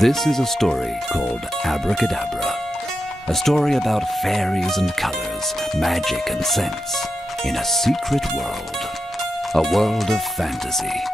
This is a story called Abracadabra. A story about fairies and colors, magic and scents, in a secret world. A world of fantasy,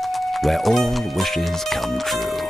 where all wishes come true.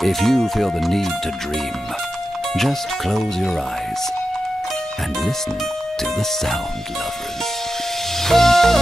If you feel the need to dream, just close your eyes and listen to the soundlovers. Once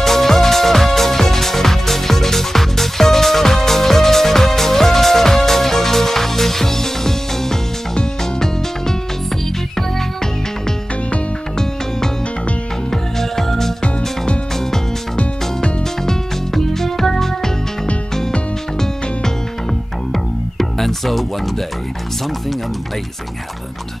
And so one day, something amazing happened.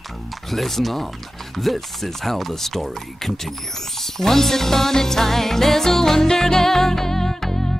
Listen on. This is how the story continues. Once upon a time, there's a wonder girl.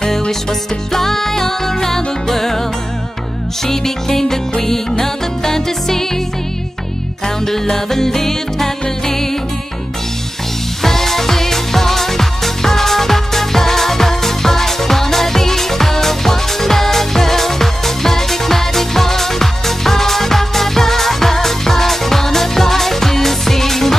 Her wish was to fly all around the world. She became the queen of the fantasy. Found a love and lived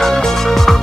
Thank